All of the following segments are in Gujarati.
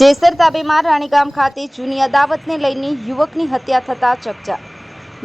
જેસર તાબેમાં રાણીગામ ખાતે જૂની અદાવતને લઈને યુવકની હત્યા થતા ચકચાર.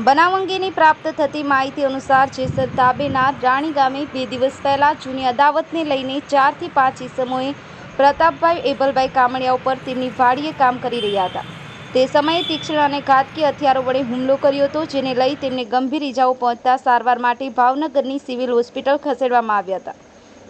બનાવ અંગેની પ્રાપ્ત થતી માહિતી અનુસાર જેસર તાબેના રાણી ગામે બે દિવસ પહેલા જૂની અદાવતને લઈને ચારથી પાંચ ઈસમોએ પ્રતાપભાઈ એબલભાઈ કામડિયા ઉપર તેમની વાડીએ કામ કરી રહ્યા હતા. તે સમયે તીક્ષ્ણ અને ઘાતકી હથિયારો વડે હુમલો કર્યો હતો, જેને લઈ તેમને ગંભીર ઇજાઓ પહોંચતા સારવાર માટે ભાવનગરની સિવિલ હોસ્પિટલ ખસેડવામાં આવ્યા હતા.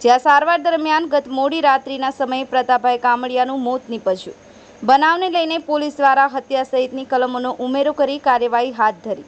જ્યાં સારવાર દરમિયાન ગત મોડી રાત્રિના સમયે પ્રતાપભાઈ કામડિયાનું મોત નીપજ્યું. બનાવને લઈને પોલીસ દ્વારા હત્યા સહિતની કલમોનો ઉમેરો કરી કાર્યવાહી હાથ ધરી.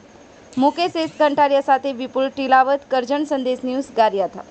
મુકેશ એસ. કંટારિયા સાથે વિપુલ ટીલાવત, કરજણ સંદેશ ન્યૂઝ ગારિયાથા.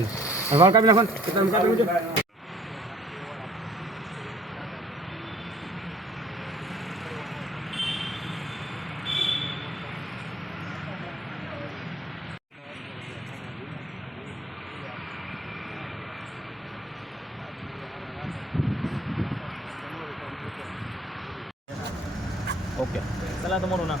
ઓકે. સલાહ તમારું નામ.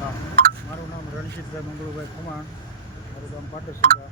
હા મારું નામ રણજીતભાઈ મંગળુભાઈ ખુમાણ. મારું ગામ પાટેસિંગા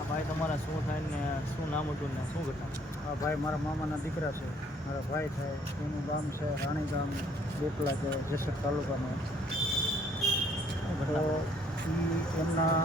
આ ભાઈ તમારા શું થાય ને શું નામ હતું ને શું ઘટના? આ ભાઈ મારા મામાના દીકરા છે. મારા ભાઈ થાય એનું ગામ છે રાણી ગામ બેટલા છે જેસર તાલુકામાં. તો એ એમના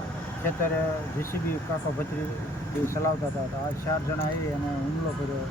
ખેતરે જીસીબી કાકા ભત્રી ચલાવતા હતા. આ ચાર જણા આવી અને હુમલો કર્યો.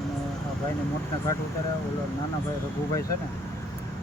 અને આ ભાઈને મોટના ઘાટ ઉતાર્યા. ઓલો નાના ભાઈ રઘુભાઈ છે ને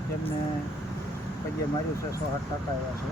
તેમને પગે માર્યું છે સો આઠ ટકા એવા છે.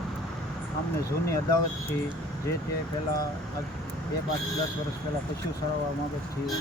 આમને જૂની અદાવતથી જે તે પહેલાં બે પાંચ દસ વર્ષ પહેલાં પશુ સરાવવા બાબતથી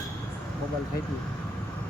બબલ થઈ હતી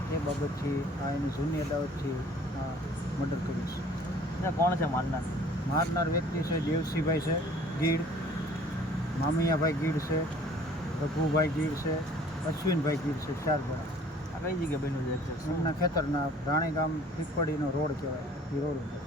તે બાબતથી આ એની જૂની અદાવતથી આ મર્ડર કર્યું છે. કોણ છે મારનાર મારનાર વ્યક્તિ છે દેવસિંહભાઈ છે ગીડ મામિયાભાઈ ગીડ છે રઘુભાઈ ગીડ છે અશ્વિનભાઈ ગીડ છે ચાર જણા. આ કઈ જગ્યાએ બન્યું છે? એમના ખેતરના રાણી ગામ પીપળીનો રોડ કહેવાય એ રોડ ઉપર.